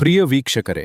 ಪ್ರಿಯ ವೀಕ್ಷಕರೇ,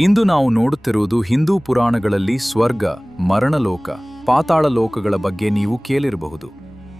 ಇಂದು ನಾವು ನೋಡುತ್ತಿರುವುದು ಹಿಂದೂ ಪುರಾಣಗಳಲ್ಲಿ ಸ್ವರ್ಗ, ಮರಣಲೋಕ, ಪಾತಾಳ ಲೋಕಗಳ ಬಗ್ಗೆ ನೀವು ಕೇಳಿರಬಹುದು.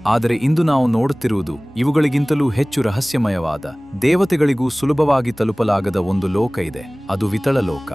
ಆದರೆ ಇಂದು ನಾವು ನೋಡುತ್ತಿರುವುದು ಇವುಗಳಿಗಿಂತಲೂ ಹೆಚ್ಚು ರಹಸ್ಯಮಯವಾದ, ದೇವತೆಗಳಿಗೂ ಸುಲಭವಾಗಿ ತಲುಪಲಾಗದ ಒಂದು ಲೋಕ ಇದೆ, ಅದು ವಿತಳ ಲೋಕ.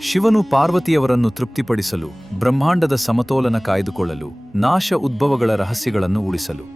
ಶಿವನು ಪಾರ್ವತಿಯವರನ್ನು ತೃಪ್ತಿಪಡಿಸಲು, ಬ್ರಹ್ಮಾಂಡದ ಸಮತೋಲನ ಕಾಯ್ದುಕೊಳ್ಳಲು, ನಾಶ ಉದ್ಭವಗಳ ರಹಸ್ಯಗಳನ್ನು ಉಳಿಸಲು.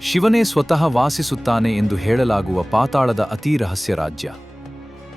ಶಿವನೇ ಸ್ವತಃ ವಾಸಿಸುತ್ತಾನೆ ಎಂದು ಹೇಳಲಾಗುವ ಪಾತಾಳದ ಅತೀ ರಹಸ್ಯ ರಾಜ್ಯ.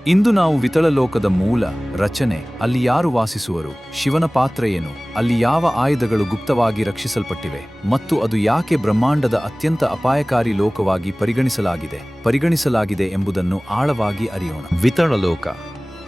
ಇಂದು ನಾವು ವಿತಳಲೋಕದ ಮೂಲ, ರಚನೆ, ಅಲ್ಲಿ ಯಾರು ವಾಸಿಸುವರು, ಶಿವನ ಪಾತ್ರ ಏನು, ಅಲ್ಲಿ ಯಾವ ಆಯುಧಗಳು ಗುಪ್ತವಾಗಿ ರಕ್ಷಿಸಲ್ಪಟ್ಟಿವೆ, ಮತ್ತು ಅದು ಯಾಕೆ ಬ್ರಹ್ಮಾಂಡದ ಅತ್ಯಂತ ಅಪಾಯಕಾರಿ ಲೋಕವಾಗಿ ಪರಿಗಣಿಸಲಾಗಿದೆ ಪರಿಗಣಿಸಲಾಗಿದೆ ಎಂಬುದನ್ನು ಆಳವಾಗಿ ಅರಿಯೋಣ. ವಿತಳಲೋಕ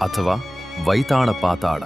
ಅಥವಾ ವೈತಾಳ ಪಾತಾಳ.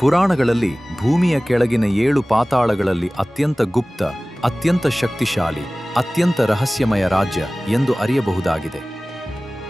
ಪುರಾಣಗಳಲ್ಲಿ ಭೂಮಿಯ ಕೆಳಗಿನ ಏಳು ಪಾತಾಳಗಳಲ್ಲಿ ಅತ್ಯಂತ ಗುಪ್ತ, ಅತ್ಯಂತ ಶಕ್ತಿಶಾಲಿ, ಅತ್ಯಂತ ರಹಸ್ಯಮಯ ರಾಜ್ಯ ಎಂದು ಅರಿಯಬಹುದಾಗಿದೆ.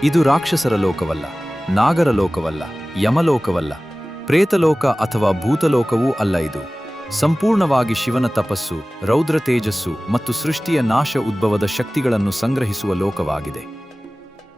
ಇದು ರಾಕ್ಷಸರ ಲೋಕವಲ್ಲ, ನಾಗರ ಲೋಕವಲ್ಲ, ಯಮಲೋಕವಲ್ಲ, ಪ್ರೇತಲೋಕ ಅಥವಾ ಭೂತಲೋಕವೂ ಅಲ್ಲ ಇದು. ಸಂಪೂರ್ಣವಾಗಿ ಶಿವನ ತಪಸ್ಸು, ರೌದ್ರ ತೇಜಸ್ಸು ಮತ್ತು ಸೃಷ್ಟಿಯ ನಾಶ ಉದ್ಭವದ ಶಕ್ತಿಗಳನ್ನು ಸಂಗ್ರಹಿಸುವ ಲೋಕವಾಗಿದೆ.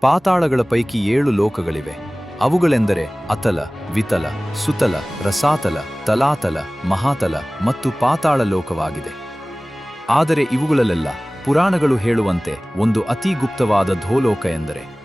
ಪಾತಾಳಗಳ ಪೈಕಿ ಏಳು ಲೋಕಗಳಿವೆ. ಅವುಗಳೆಂದರೆ ಅತಲ, ವಿತಲ, ಸುತಲ, ರಸಾತಲ, ತಲಾತಲ, ಮಹಾತಲ ಮತ್ತು ಪಾತಾಳ ಲೋಕವಾಗಿದೆ. ಆದರೆ ಇವುಗಳಲ್ಲೆಲ್ಲ ಪುರಾಣಗಳು ಹೇಳುವಂತೆ ಒಂದು ಅತಿ ಗುಪ್ತವಾದ ಧೋಲೋಕ ಎಂದರೆ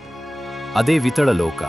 ಅದೇ ವಿತಳ ಲೋಕ.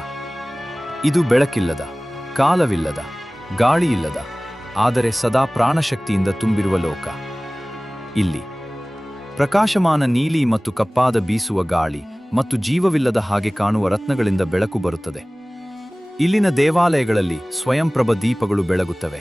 ಇದು ಬೆಳಕಿಲ್ಲದ, ಕಾಲವಿಲ್ಲದ, ಗಾಳಿಯಿಲ್ಲದ, ಆದರೆ ಸದಾ ಪ್ರಾಣಶಕ್ತಿಯಿಂದ ತುಂಬಿರುವ ಲೋಕ. ಇಲ್ಲಿ, ಪ್ರಕಾಶಮಾನ ನೀಲಿ ಮತ್ತು ಕಪ್ಪಾದ ಬೀಸುವ ಗಾಳಿ ಮತ್ತು ಜೀವವಿಲ್ಲದ ಹಾಗೆ ಕಾಣುವ ರತ್ನಗಳಿಂದ ಬೆಳಕು ಬರುತ್ತದೆ. ಇಲ್ಲಿನ ದೇವಾಲಯಗಳಲ್ಲಿ ಸ್ವಯಂಪ್ರಭ ದೀಪಗಳು ಬೆಳಗುತ್ತವೆ.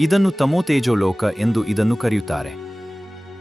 ಇದನ್ನು ತಮೋತೇಜೋ ಲೋಕ ಎಂದು ಇದನ್ನು ಕರೆಯುತ್ತಾರೆ.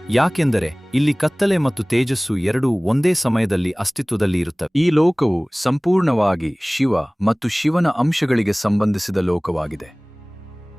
ಯಾಕೆಂದರೆ ಇಲ್ಲಿ ಕತ್ತಲೆ ಮತ್ತು ತೇಜಸ್ಸು ಎರಡೂ ಒಂದೇ ಸಮಯದಲ್ಲಿ ಅಸ್ತಿತ್ವದಲ್ಲಿ ಇರುತ್ತವೆ. ಈ ಲೋಕವು ಸಂಪೂರ್ಣವಾಗಿ ಶಿವ ಮತ್ತು ಶಿವನ ಅಂಶಗಳಿಗೆ ಸಂಬಂಧಿಸಿದ ಲೋಕವಾಗಿದೆ.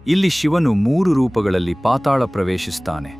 ಇಲ್ಲಿ ಶಿವನು ಮೂರು ರೂಪಗಳಲ್ಲಿ ಪಾತಾಳ ಪ್ರವೇಶಿಸ್ತಾನೆ.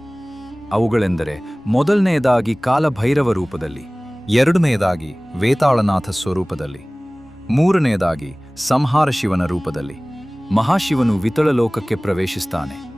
ಅವುಗಳೆಂದರೆ ಮೊದಲನೆಯದಾಗಿ ಕಾಲಭೈರವ ರೂಪದಲ್ಲಿ, ಎರಡನೆಯದಾಗಿ ವೇತಾಳನಾಥ ಸ್ವರೂಪದಲ್ಲಿ, ಮೂರನೆಯದಾಗಿ ಸಂಹಾರ ಶಿವನ ರೂಪದಲ್ಲಿ. ಮಹಾಶಿವನು ವಿತಳ ಲೋಕಕ್ಕೆ ಪ್ರವೇಶಿಸ್ತಾನೆ.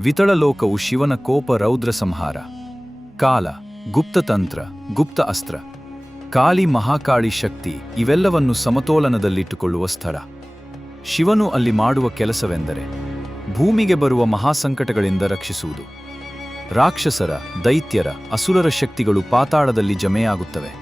ವಿತಳ ಲೋಕವು ಶಿವನ ಕೋಪ ರೌದ್ರ ಸಂಹಾರ. ಕಾಲ ಗುಪ್ತತಂತ್ರ ಗುಪ್ತ ಅಸ್ತ್ರ. ಕಾಳಿ ಮಹಾಕಾಳಿ ಶಕ್ತಿ ಇವೆಲ್ಲವನ್ನು ಸಮತೋಲನದಲ್ಲಿಟ್ಟುಕೊಳ್ಳುವ ಸ್ಥಳ. ಶಿವನು ಅಲ್ಲಿ ಮಾಡುವ ಕೆಲಸವೆಂದರೆ ಭೂಮಿಗೆ ಬರುವ ಮಹಾಸಂಕಟಗಳಿಂದ ರಕ್ಷಿಸುವುದು. ರಾಕ್ಷಸರ, ದೈತ್ಯರ, ಅಸುರರ ಶಕ್ತಿಗಳು ಪಾತಾಳದಲ್ಲಿ ಜಮೆಯಾಗುತ್ತವೆ.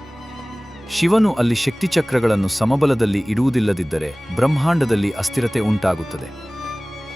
ಶಿವನು ಅಲ್ಲಿ ಶಕ್ತಿಚಕ್ರಗಳನ್ನು ಸಮಬಲದಲ್ಲಿ ಇಡುವುದಿಲ್ಲದಿದ್ದರೆ ಬ್ರಹ್ಮಾಂಡದಲ್ಲಿ ಅಸ್ಥಿರತೆ ಉಂಟಾಗುತ್ತದೆ.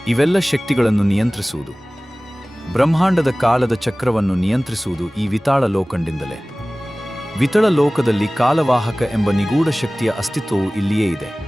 ಇವೆಲ್ಲ ಶಕ್ತಿಗಳನ್ನು ನಿಯಂತ್ರಿಸುವುದು. ಬ್ರಹ್ಮಾಂಡದ ಕಾಲದ ಚಕ್ರವನ್ನು ನಿಯಂತ್ರಿಸುವುದು ಈ ವಿತಾಳ ಲೋಕಂಡಿಂದಲೇ. ವಿತಳ ಲೋಕದಲ್ಲಿ ಕಾಲವಾಹಕ ಎಂಬ ನಿಗೂಢ ಶಕ್ತಿಯ ಅಸ್ತಿತ್ವವು ಇಲ್ಲಿಯೇ ಇದೆ.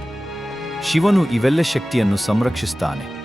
ಶಿವನು ಇವೆಲ್ಲ ಶಕ್ತಿಯನ್ನು ಸಂರಕ್ಷಿಸ್ತಾನೆ.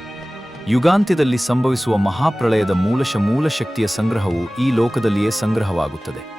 ಯುಗಾಂತ್ಯದಲ್ಲಿ ಸಂಭವಿಸುವ ಮಹಾಪ್ರಳಯದ ಮೂಲಶ ಮೂಲ ಶಕ್ತಿಯ ಸಂಗ್ರಹವು ಈ ಲೋಕದಲ್ಲಿಯೇ ಸಂಗ್ರಹವಾಗುತ್ತದೆ.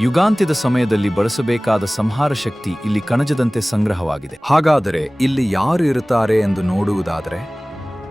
ಯುಗಾಂತ್ಯದ ಸಮಯದಲ್ಲಿ ಬಳಸಬೇಕಾದ ಸಂಹಾರ ಶಕ್ತಿ ಇಲ್ಲಿ ಕಣಜದಂತೆ ಸಂಗ್ರಹವಾಗಿದೆ. ಹಾಗಾದರೆ ಇಲ್ಲಿ ಯಾರು ಇರುತ್ತಾರೆ ಎಂದು ನೋಡುವುದಾದರೆ?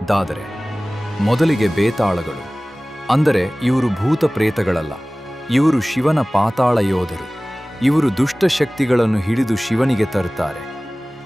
ದಾದರೆ, ಮೊದಲಿಗೆ ಬೇತಾಳಗಳು. ಅಂದರೆ ಇವರು ಭೂತ ಪ್ರೇತಗಳಲ್ಲ ಇವರು ಶಿವನ ಪಾತಾಳ ಯೋಧರು. ಇವರು ದುಷ್ಟ ಶಕ್ತಿಗಳನ್ನು ಹಿಡಿದು ಶಿವನಿಗೆ ತರುತ್ತಾರೆ.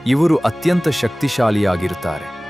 ಇವರು ಅತ್ಯಂತ ಶಕ್ತಿಶಾಲಿಯಾಗಿರುತ್ತಾರೆ.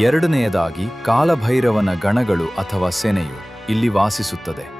ಎರಡನೆಯದಾಗಿ, ಕಾಲಭೈರವನ ಗಣಗಳು ಅಥವಾ ಸೆನೆಯು ಇಲ್ಲಿ ವಾಸಿಸುತ್ತದೆ.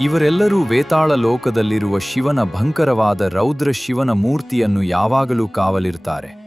ಇವರೆಲ್ಲರೂ ವೇತಾಳ ಲೋಕದಲ್ಲಿರುವ ಶಿವನ ಭಂಕರವಾದ ರೌದ್ರ ಶಿವನ ಮೂರ್ತಿಯನ್ನು ಯಾವಾಗಲೂ ಕಾವಲಿರುತ್ತಾರೆ.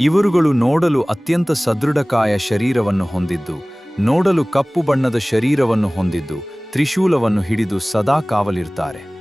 ಇವರುಗಳು ನೋಡಲು ಅತ್ಯಂತ ಸದೃಢಕಾಯ ಶರೀರವನ್ನು ಹೊಂದಿದ್ದು ನೋಡಲು ಕಪ್ಪು ಬಣ್ಣದ ಶರೀರವನ್ನು ಹೊಂದಿದ್ದು ತ್ರಿಶೂಲವನ್ನು ಹಿಡಿದು ಸದಾ ಕಾವಲಿರ್ತಾರೆ.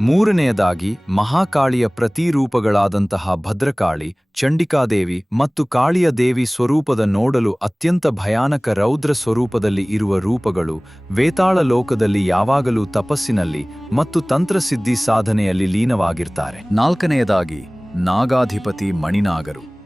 ಮೂರನೆಯದಾಗಿ, ಮಹಾಕಾಳಿಯ ಪ್ರತಿರೂಪಗಳಾದಂತಹ ಭದ್ರಕಾಳಿ, ಚಂಡಿಕಾದೇವಿ ಮತ್ತು ಕಾಳಿಯ ದೇವಿ ಸ್ವರೂಪದ ನೋಡಲು ಅತ್ಯಂತ ಭಯಾನಕ ರೌದ್ರ ಸ್ವರೂಪದಲ್ಲಿ ಇರುವ ರೂಪಗಳು ವೇತಾಳ ಲೋಕದಲ್ಲಿ ಯಾವಾಗಲೂ ತಪಸ್ಸಿನಲ್ಲಿ ಮತ್ತು ತಂತ್ರಸಿದ್ಧಿ ಸಾಧನೆಯಲ್ಲಿ ಲೀನವಾಗಿರ್ತಾರೆ. ನಾಲ್ಕನೆಯದಾಗಿ, ನಾಗಾಧಿಪತಿ ಮಣಿನಾಗರು.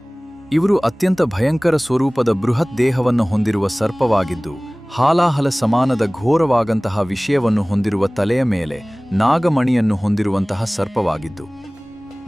ಇವರು ಅತ್ಯಂತ ಭಯಂಕರ ಸ್ವರೂಪದ ಬೃಹತ್ ದೇಹವನ್ನು ಹೊಂದಿರುವ ಸರ್ಪವಾಗಿದ್ದು, ಹಾಲಾಹಲ ಸಮಾನದ ಘೋರವಾಗಂತಹ ವಿಷಯವನ್ನು ಹೊಂದಿರುವ ತಲೆಯ ಮೇಲೆ ನಾಗಮಣಿಯನ್ನು ಹೊಂದಿರುವಂತಹ ಸರ್ಪವಾಗಿದ್ದು,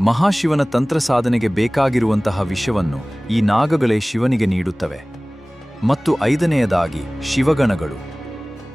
ಮಹಾಶಿವನ ತಂತ್ರ ಸಾಧನೆಗೆ ಬೇಕಾಗಿರುವಂತಹ ವಿಷವನ್ನು ಈ ನಾಗಗಳೇ ಶಿವನಿಗೆ ನೀಡುತ್ತವೆ. ಮತ್ತು ಐದನೆಯದಾಗಿ, ಶಿವಗಣಗಳು.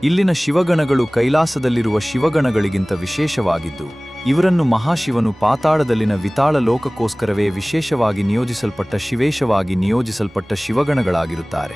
ಇಲ್ಲಿನ ಶಿವಗಣಗಳು ಕೈಲಾಸದಲ್ಲಿರುವ ಶಿವಗಣಗಳಿಗಿಂತ ವಿಶೇಷವಾಗಿದ್ದು ಇವರನ್ನು ಮಹಾಶಿವನು ಪಾತಾಳದಲ್ಲಿನ ವಿತಾಳ ಲೋಕಕ್ಕೋಸ್ಕರವೇ ವಿಶೇಷವಾಗಿ ನಿಯೋಜಿಸಲ್ಪಟ್ಟ ಶಿವೇಶವಾಗಿ ನಿಯೋಜಿಸಲ್ಪಟ್ಟ ಶಿವಗಣಗಳಾಗಿರುತ್ತಾರೆ.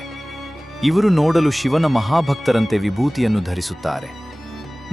ಇವರು ನೋಡಲು ಶಿವನ ಮಹಾಭಕ್ತರಂತೆ ವಿಭೂತಿಯನ್ನು ಧರಿಸುತ್ತಾರೆ.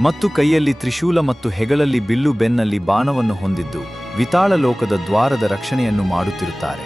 ಮತ್ತು ಕೈಯಲ್ಲಿ ತ್ರಿಶೂಲ ಮತ್ತು ಹೆಗಲಲ್ಲಿ ಬಿಲ್ಲು ಬೆನ್ನಲ್ಲಿ ಬಾಣವನ್ನು ಹೊಂದಿದ್ದು ವಿತಾಳ ಲೋಕದ ದ್ವಾರದ ರಕ್ಷಣೆಯನ್ನು ಮಾಡುತ್ತಿರುತ್ತಾರೆ.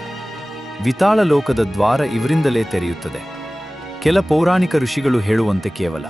ವಿತಾಳ ಲೋಕದ ದ್ವಾರ ಇವರಿಂದಲೇ ತೆರೆಯುತ್ತದೆ. ಕೆಲ ಪೌರಾಣಿಕ ಋಷಿಗಳು ಹೇಳುವಂತೆ ಕೇವಲ.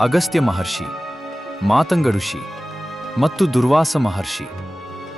ಅಗಸ್ತ್ಯ ಮಹರ್ಷಿ, ಮಾತಂಗ ಋಷಿ ಮತ್ತು ದುರ್ವಾಸ ಮಹರ್ಷಿ.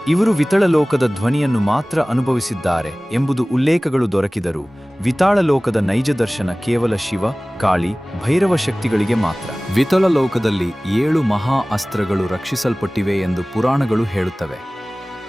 ಇವರು ವಿತಳ ಲೋಕದ ಧ್ವನಿಯನ್ನು ಮಾತ್ರ ಅನುಭವಿಸಿದ್ದಾರೆ ಎಂಬುದು ಉಲ್ಲೇಖಗಳು ದೊರಕಿದರೂ ವಿತಾಳ ಲೋಕದ ನೈಜ ದರ್ಶನ ಕೇವಲ ಶಿವ, ಕಾಳಿ, ಭೈರವ ಶಕ್ತಿಗಳಿಗೆ ಮಾತ್ರ. ವಿತಳ ಲೋಕದಲ್ಲಿ ಏಳು ಮಹಾ ಅಸ್ತ್ರಗಳು ರಕ್ಷಿಸಲ್ಪಟ್ಟಿವೆ ಎಂದು ಪುರಾಣಗಳು ಹೇಳುತ್ತವೆ.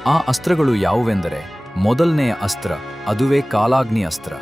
ಆ ಅಸ್ತ್ರಗಳು ಯಾವುವೆಂದರೆ ಮೊದಲನೆಯ ಅಸ್ತ್ರ, ಅದುವೇ ಕಾಲಾಗ್ನಿ ಅಸ್ತ್ರ.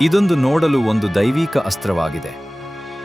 ಇದೊಂದು ನೋಡಲು ಒಂದು ದೈವಿಕ ಅಸ್ತ್ರವಾಗಿದೆ.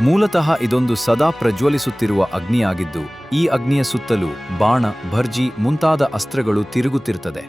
ಮೂಲತಃ ಇದೊಂದು ಸದಾ ಪ್ರಜ್ವಲಿಸುತ್ತಿರುವ ಅಗ್ನಿಯಾಗಿದ್ದು, ಈ ಅಗ್ನಿಯ ಸುತ್ತಲೂ ಬಾಣ, ಭರ್ಜಿ ಮುಂತಾದ ಅಸ್ತ್ರಗಳು ತಿರುಗುತ್ತಿರುತ್ತದೆ.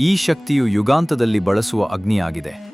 ಈ ಶಕ್ತಿಯು ಯುಗಾಂತದಲ್ಲಿ ಬಳಸುವ ಅಗ್ನಿಯಾಗಿದೆ.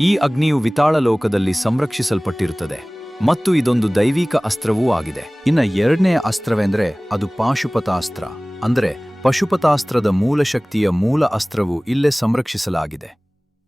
ಈ ಅಗ್ನಿಯು ವಿತಾಳ ಲೋಕದಲ್ಲಿ ಸಂರಕ್ಷಿಸಲ್ಪಟ್ಟಿರುತ್ತದೆ. ಮತ್ತು ಇದೊಂದು ದೈವಿಕ ಅಸ್ತ್ರವೂ ಆಗಿದೆ. ಇನ್ನ ಎರಡನೇ ಅಸ್ತ್ರವೆಂದರೆ ಅದು ಪಾಶುಪತಾಸ್ತ್ರ. ಅಂದರೆ ಪಶುಪತಾಸ್ತ್ರದ ಮೂಲ ಶಕ್ತಿಯ ಮೂಲ ಅಸ್ತ್ರವು ಇಲ್ಲೇ ಸಂರಕ್ಷಿಸಲಾಗಿದೆ.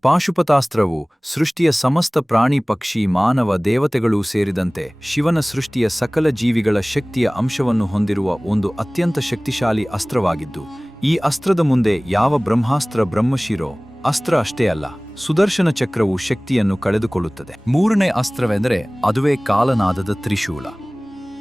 ಪಾಶುಪತಾಸ್ತ್ರವು ಸೃಷ್ಟಿಯ ಸಮಸ್ತ ಪ್ರಾಣಿ, ಪಕ್ಷಿ, ಮಾನವ ದೇವತೆಗಳೂ ಸೇರಿದಂತೆ ಶಿವನ ಸೃಷ್ಟಿಯ ಸಕಲ ಜೀವಿಗಳ ಶಕ್ತಿಯ ಅಂಶವನ್ನು ಹೊಂದಿರುವ ಒಂದು ಅತ್ಯಂತ ಶಕ್ತಿಶಾಲಿ ಅಸ್ತ್ರವಾಗಿದ್ದು, ಈ ಅಸ್ತ್ರದ ಮುಂದೆ ಯಾವ ಬ್ರಹ್ಮಾಸ್ತ್ರ, ಬ್ರಹ್ಮಶಿರೋ ಅಸ್ತ್ರ ಅಷ್ಟೇ ಅಲ್ಲ, ಸುದರ್ಶನ ಚಕ್ರವು ಶಕ್ತಿಯನ್ನು ಕಳೆದುಕೊಳ್ಳುತ್ತದೆ. ಮೂರನೇ ಅಸ್ತ್ರವೆಂದರೆ ಅದುವೇ ಕಾಲನಾದದ ತ್ರಿಶೂಲ.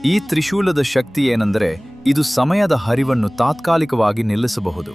ಈ ತ್ರಿಶೂಲದ ಶಕ್ತಿ ಏನೆಂದರೆ ಇದು ಸಮಯದ ಹರಿವನ್ನು ತಾತ್ಕಾಲಿಕವಾಗಿ ನಿಲ್ಲಿಸಬಹುದು.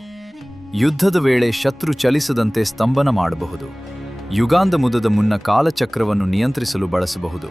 ಯುದ್ಧದ ವೇಳೆ ಶತ್ರು ಚಲಿಸದಂತೆ ಸ್ತಂಭನ ಮಾಡಬಹುದು. ಯುಗಾಂಧ ಮುದದ ಮುನ್ನ ಕಾಲಚಕ್ರವನ್ನು ನಿಯಂತ್ರಿಸಲು ಬಳಸಬಹುದು.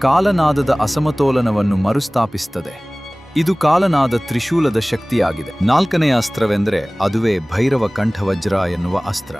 ಕಾಲನಾದದ ಅಸಮತೋಲನವನ್ನು ಮರುಸ್ಥಾಪಿಸುತ್ತದೆ. ಇದು ಕಾಲನಾದ ತ್ರಿಶೂಲದ ಶಕ್ತಿಯಾಗಿದೆ. ನಾಲ್ಕನೆಯ ಅಸ್ತ್ರವೆಂದರೆ ಅದುವೇ ಭೈರವ ಕಂಠವಜ್ರ ಎನ್ನುವ ಅಸ್ತ್ರ.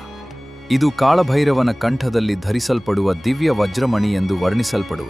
ಇದು ಕಾಳಭೈರವನ ಕಂಠದಲ್ಲಿ ಧರಿಸಲ್ಪಡುವ ದಿವ್ಯ ವಜ್ರಮಣಿ ಎಂದು ವರ್ಣಿಸಲ್ಪಡುವ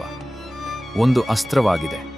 ಒಂದು ಅಸ್ತ್ರವಾಗಿದೆ.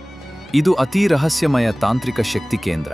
ಇದು ಅತೀ ರಹಸ್ಯಮಯ ತಾಂತ್ರಿಕ ಶಕ್ತಿ ಕೇಂದ್ರ.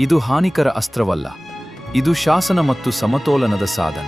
ಇದು ಹಾನಿಕರ ಅಸ್ತ್ರವಲ್ಲ. ಇದು ಶಾಸನ ಮತ್ತು ಸಮತೋಲನದ ಸಾಧನ.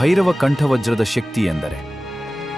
ಭೈರವ ಕಂಠವಜ್ರದ ಶಕ್ತಿ ಎಂದರೆ,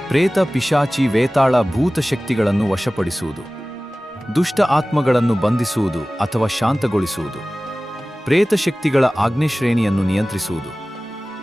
ಪ್ರೇತ ಪಿಶಾಚಿ ವೇತಾಳ ಭೂತ ಶಕ್ತಿಗಳನ್ನು ವಶಪಡಿಸುವುದು, ದುಷ್ಟ ಆತ್ಮಗಳನ್ನು ಬಂಧಿಸುವುದು ಅಥವಾ ಶಾಂತಗೊಳಿಸುವುದು, ಪ್ರೇತ ಶಕ್ತಿಗಳ ಆಜ್ಞೆಶ್ರೇಣಿಯನ್ನು ನಿಯಂತ್ರಿಸುವುದು,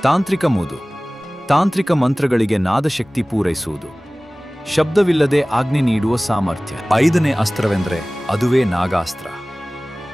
ತಾಂತ್ರಿಕ ಮೂದು, ತಾಂತ್ರಿಕ ಮಂತ್ರಗಳಿಗೆ ನಾದಶಕ್ತಿ ಪೂರೈಸುವುದು, ಶಬ್ದವಿಲ್ಲದೆ ಆಜ್ಞೆ ನೀಡುವ ಸಾಮರ್ಥ್ಯ. ಐದನೇ ಅಸ್ತ್ರವೆಂದರೆ, ಅದುವೇ ನಾಗಾಸ್ತ್ರ.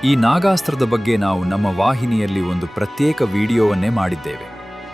ಈ ನಾಗಾಸ್ತ್ರದ ಬಗ್ಗೆ ನಾವು ನಮ್ಮ ವಾಹಿನಿಯಲ್ಲಿ ಒಂದು ಪ್ರತ್ಯೇಕ ವಿಡಿಯೋವನ್ನೇ ಮಾಡಿದ್ದೇವೆ.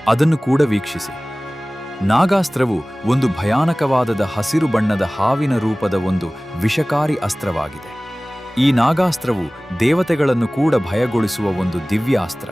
ಅದನ್ನು ಕೂಡ ವೀಕ್ಷಿಸಿ. ನಾಗಾಸ್ತ್ರವು ಒಂದು ಭಯಾನಕವಾದದ ಹಸಿರು ಬಣ್ಣದ ಹಾವಿನ ರೂಪದ ಒಂದು ವಿಷಕಾರಿ ಅಸ್ತ್ರವಾಗಿದೆ. ಈ ನಾಗಾಸ್ತ್ರವು ದೇವತೆಗಳನ್ನು ಕೂಡ ಭಯಗೊಳಿಸುವ ಒಂದು ದಿವ್ಯಾಸ್ತ್ರ.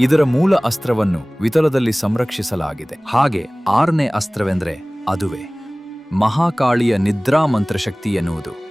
ಇದರ ಮೂಲ ಅಸ್ತ್ರವನ್ನು ವಿತಲದಲ್ಲಿ ಸಂರಕ್ಷಿಸಲಾಗಿದೆ. ಹಾಗೆ ಆರನೇ ಅಸ್ತ್ರವೆಂದರೆ ಅದುವೇ. ಮಹಾಕಾಳಿಯ ನಿದ್ರಾ ಮಂತ್ರಶಕ್ತಿ ಎನ್ನುವುದು.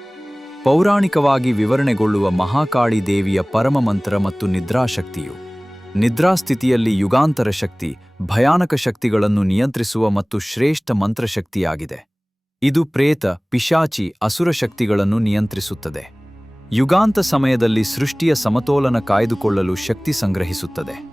ಪೌರಾಣಿಕವಾಗಿ ವಿವರಣೆಗೊಳ್ಳುವ ಮಹಾಕಾಳಿ ದೇವಿಯ ಪರಮ ಮಂತ್ರ ಮತ್ತು ನಿದ್ರಾಶಕ್ತಿಯು. ನಿದ್ರಾಸ್ಥಿತಿಯಲ್ಲಿ ಯುಗಾಂತರ ಶಕ್ತಿ, ಭಯಾನಕ ಶಕ್ತಿಗಳನ್ನು ನಿಯಂತ್ರಿಸುವ ಮತ್ತು ಶ್ರೇಷ್ಠ ಮಂತ್ರಶಕ್ತಿಯಾಗಿದೆ. ಇದು ಪ್ರೇತ, ಪಿಶಾಚಿ, ಅಸುರ ಶಕ್ತಿಗಳನ್ನು ನಿಯಂತ್ರಿಸುತ್ತದೆ. ಯುಗಾಂತ ಸಮಯದಲ್ಲಿ ಸೃಷ್ಟಿಯ ಸಮತೋಲನ ಕಾಯ್ದುಕೊಳ್ಳಲು ಶಕ್ತಿ ಸಂಗ್ರಹಿಸುತ್ತದೆ.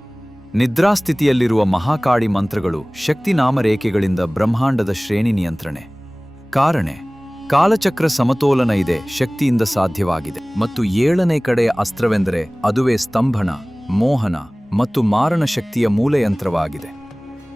ನಿದ್ರಾಸ್ಥಿತಿಯಲ್ಲಿರುವ ಮಹಾಕಾಳಿ ಮಂತ್ರಗಳು ಶಕ್ತಿ ನಾಮರೇಖೆಗಳಿಂದ ಬ್ರಹ್ಮಾಂಡದ ಶ್ರೇಣಿ ನಿಯಂತ್ರಣೆ. ಕಾರಣೆ ಕಾಲಚಕ್ರ ಸಮತೋಲನ ಇದೆ, ಶಕ್ತಿಯಿಂದ ಸಾಧ್ಯವಾಗಿದೆ. ಮತ್ತು ಏಳನೇ ಕಡೆಯ ಅಸ್ತ್ರವೆಂದರೆ ಅದುವೇ ಸ್ತಂಭನ, ಮೋಹನ ಮತ್ತು ಮಾರಣ ಶಕ್ತಿಯ ಮೂಲಯಂತ್ರವಾಗಿದೆ.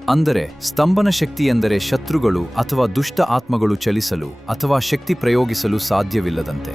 ಅಂದರೆ ಸ್ತಂಭನ ಶಕ್ತಿ ಎಂದರೆ ಶತ್ರುಗಳು ಅಥವಾ ದುಷ್ಟ ಆತ್ಮಗಳು ಚಲಿಸಲು ಅಥವಾ ಶಕ್ತಿ ಪ್ರಯೋಗಿಸಲು ಸಾಧ್ಯವಿಲ್ಲದಂತೆ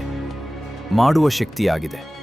ಮಾಡುವ ಶಕ್ತಿಯಾಗಿದೆ.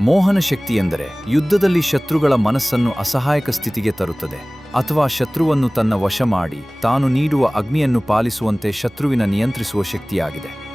ಮೋಹನ ಶಕ್ತಿ ಎಂದರೆ ಯುದ್ಧದಲ್ಲಿ ಶತ್ರುಗಳ ಮನಸ್ಸನ್ನು ಅಸಹಾಯಕ ಸ್ಥಿತಿಗೆ ತರುತ್ತದೆ. ಅಥವಾ ಶತ್ರುವನ್ನು ತನ್ನ ವಶ ಮಾಡಿ ತಾನು ನೀಡುವ ಅಗ್ನಿಯನ್ನು ಪಾಲಿಸುವಂತೆ ಶತ್ರುವಿನ ನಿಯಂತ್ರಿಸುವ ಶಕ್ತಿಯಾಗಿದೆ.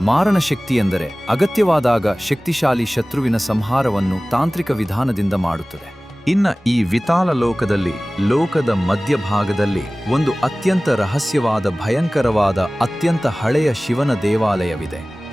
ಮಾರಣ ಶಕ್ತಿ ಎಂದರೆ ಅಗತ್ಯವಾದಾಗ ಶಕ್ತಿಶಾಲಿ ಶತ್ರುವಿನ ಸಂಹಾರವನ್ನು ತಾಂತ್ರಿಕ ವಿಧಾನದಿಂದ ಮಾಡುತ್ತದೆ. ಇನ್ನ ಈ ವಿತಾಲ ಲೋಕದಲ್ಲಿ ಲೋಕದ ಮಧ್ಯಭಾಗದಲ್ಲಿ ಒಂದು ಅತ್ಯಂತ ರಹಸ್ಯವಾದ ಭಯಂಕರವಾದ ಅತ್ಯಂತ ಹಳೆಯ ಶಿವನ ದೇವಾಲಯವಿದೆ.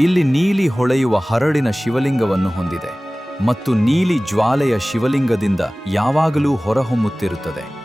ಇಲ್ಲಿ ನೀಲಿ ಹೊಳೆಯುವ ಹರಡಿನ ಶಿವಲಿಂಗವನ್ನು ಹೊಂದಿದೆ ಮತ್ತು ನೀಲಿ ಜ್ವಾಲೆಯ ಶಿವಲಿಂಗದಿಂದ ಯಾವಾಗಲೂ ಹೊರಹೊಮ್ಮುತ್ತಿರುತ್ತದೆ.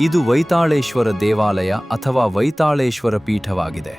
ಇದು ವೈತಾಳೇಶ್ವರ ದೇವಾಲಯ ಅಥವಾ ವೈತಾಳೇಶ್ವರ ಪೀಠವಾಗಿದೆ.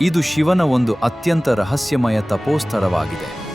ಇದು ಶಿವನ ಒಂದು ಅತ್ಯಂತ ರಹಸ್ಯಮಯ ತಪೋಸ್ಥಳವಾಗಿದೆ.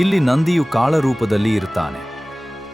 ಇಲ್ಲಿ ನಂದಿಯು ಕಾಳರೂಪದಲ್ಲಿ ಇರುತ್ತಾನೆ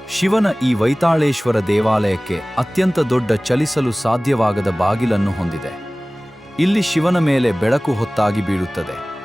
ಶಿವನ ಈ ವೈತಾಳೇಶ್ವರ ದೇವಾಲಯಕ್ಕೆ ಅತ್ಯಂತ ದೊಡ್ಡ ಚಲಿಸಲು ಸಾಧ್ಯವಾಗದ ಬಾಗಿಲನ್ನು ಹೊಂದಿದೆ. ಇಲ್ಲಿ ಶಿವನ ಮೇಲೆ ಬೆಳಕು ಹೊತ್ತಾಗಿ ಬೀಳುತ್ತದೆ.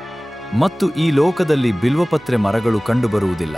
ಮತ್ತು ಈ ಲೋಕದಲ್ಲಿ ಬಿಲ್ವಪತ್ರೆ ಮರಗಳು ಕಂಡುಬರುವುದಿಲ್ಲ.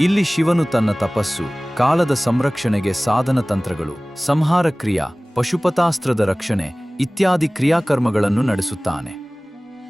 ಇಲ್ಲಿ ಶಿವನು ತನ್ನ ತಪಸ್ಸು, ಕಾಲದ ಸಂರಕ್ಷಣೆಗೆ ಸಾಧನ ತಂತ್ರಗಳು, ಸಂಹಾರ ಕ್ರಿಯಾ, ಪಶುಪತಾಸ್ತ್ರದ ರಕ್ಷಣೆ ಇತ್ಯಾದಿ ಕ್ರಿಯಾಕರ್ಮಗಳನ್ನು ನಡೆಸುತ್ತಾನೆ.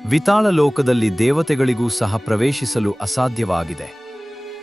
ವಿತಾಳ ಲೋಕದಲ್ಲಿ ದೇವತೆಗಳಿಗೂ ಸಹ ಪ್ರವೇಶಿಸಲು ಅಸಾಧ್ಯವಾಗಿದೆ.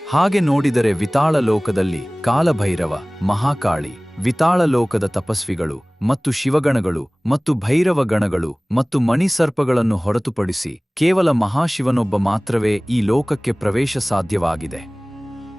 ಹಾಗೆ ನೋಡಿದರೆ ವಿತಾಳ ಲೋಕದಲ್ಲಿ ಕಾಲಭೈರವ, ಮಹಾಕಾಳಿ ವಿತಾಳ ಲೋಕದ ತಪಸ್ವಿಗಳು ಮತ್ತು ಶಿವಗಣಗಳು ಮತ್ತು ಭೈರವ ಗಣಗಳು ಮತ್ತು ಮಣಿಸರ್ಪಗಳನ್ನು ಹೊರತುಪಡಿಸಿ ಕೇವಲ ಮಹಾಶಿವನೊಬ್ಬ ಮಾತ್ರವೇ ಈ ಲೋಕಕ್ಕೆ ಪ್ರವೇಶ ಸಾಧ್ಯವಾಗಿದೆ.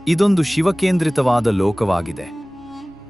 ಇದೊಂದು ಶಿವಕೇಂದ್ರಿತವಾದ ಲೋಕವಾಗಿದೆ.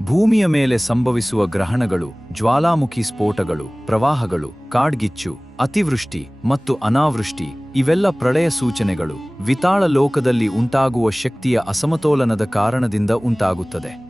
ಭೂಮಿಯ ಮೇಲೆ ಸಂಭವಿಸುವ ಗ್ರಹಣಗಳು, ಜ್ವಾಲಾಮುಖಿ ಸ್ಫೋಟಗಳು, ಪ್ರವಾಹಗಳು, ಕಾಡ್ಗಿಚ್ಚು, ಅತಿವೃಷ್ಟಿ ಮತ್ತು ಅನಾವೃಷ್ಟಿ ಇವೆಲ್ಲ ಪ್ರಳಯ ಸೂಚನೆಗಳು ವಿತಾಳ ಲೋಕದಲ್ಲಿ ಉಂಟಾಗುವ ಶಕ್ತಿಯ ಅಸಮತೋಲನದ ಕಾರಣದಿಂದ ಉಂಟಾಗುತ್ತದೆ.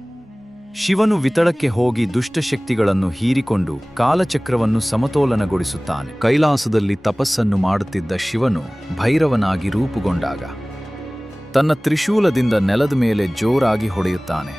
ಶಿವನು ವಿತಳಕ್ಕೆ ಹೋಗಿ ದುಷ್ಟಶಕ್ತಿಗಳನ್ನು ಹೀರಿಕೊಂಡು ಕಾಲಚಕ್ರವನ್ನು ಸಮತೋಲನಗೊಳಿಸುತ್ತಾನೆ. ಕೈಲಾಸದಲ್ಲಿ ತಪಸ್ಸನ್ನು ಮಾಡುತ್ತಿದ್ದ ಶಿವನು ಭೈರವನಾಗಿ ರೂಪುಗೊಂಡಾಗ, ತನ್ನ ತ್ರಿಶೂಲದಿಂದ ನೆಲದ ಮೇಲೆ ಜೋರಾಗಿ ಹೊಡೆಯುತ್ತಾನೆ.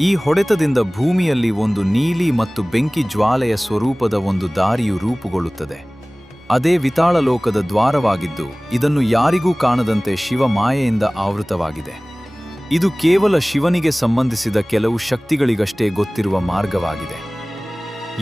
ಈ ಹೊಡೆತದಿಂದ ಭೂಮಿಯಲ್ಲಿ ಒಂದು ನೀಲಿ ಮತ್ತು ಬೆಂಕಿ ಜ್ವಾಲೆಯ ಸ್ವರೂಪದ ಒಂದು ದಾರಿಯು ರೂಪುಗೊಳ್ಳುತ್ತದೆ. ಅದೇ ವಿತಾಳ ಲೋಕದ ದ್ವಾರವಾಗಿದ್ದು, ಇದನ್ನು ಯಾರಿಗೂ ಕಾಣದಂತೆ ಶಿವ ಮಾಯೆಯಿಂದ ಆವೃತವಾಗಿದೆ. ಇದು ಕೇವಲ ಶಿವನಿಗೆ ಸಂಬಂಧಿಸಿದ ಕೆಲವು ಶಕ್ತಿಗಳಿಗಷ್ಟೇ ಗೊತ್ತಿರುವ ಮಾರ್ಗವಾಗಿದೆ.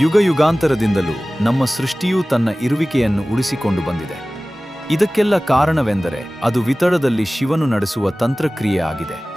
ಯುಗಯುಗಾಂತರದಿಂದಲೂ ನಮ್ಮ ಸೃಷ್ಟಿಯೂ ತನ್ನ ಇರುವಿಕೆಯನ್ನು ಉಳಿಸಿಕೊಂಡು ಬಂದಿದೆ. ಇದಕ್ಕೆಲ್ಲ ಕಾರಣವೆಂದರೆ ಅದು ವಿತಡದಲ್ಲಿ ಶಿವನು ನಡೆಸುವ ತಂತ್ರಕ್ರಿಯೆ ಆಗಿದೆ.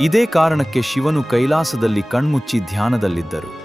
ಇದೇ ಕಾರಣಕ್ಕೆ ಶಿವನು ಕೈಲಾಸದಲ್ಲಿ ಕಣ್ಮುಚ್ಚಿ ಧ್ಯಾನದಲ್ಲಿದ್ದರು.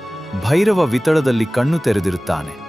ಭೈರವ ವಿತಳದಲ್ಲಿ ಕಣ್ಣು ತೆರೆದಿರುತ್ತಾನೆ.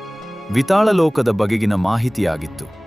ವಿತಾಳಲೋಕದ ಬಗೆಗಿನ ಮಾಹಿತಿಯಾಗಿತ್ತು.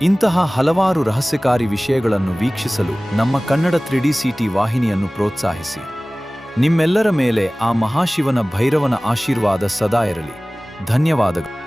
ಇಂತಹ ಹಲವಾರು ರಹಸ್ಯಕಾರಿ ವಿಷಯಗಳನ್ನು ವೀಕ್ಷಿಸಲು ನಮ್ಮ ಕನ್ನಡ ತ್ರಿಡಿ ಸಿಟಿ ವಾಹಿನಿಯನ್ನು ಪ್ರೋತ್ಸಾಹಿಸಿ. ನಿಮ್ಮೆಲ್ಲರ ಮೇಲೆ ಆ ಮಹಾಶಿವನ ಭೈರವನ ಆಶೀರ್ವಾದ ಸದಾ ಇರಲಿ. ಧನ್ಯವಾದಗಳು.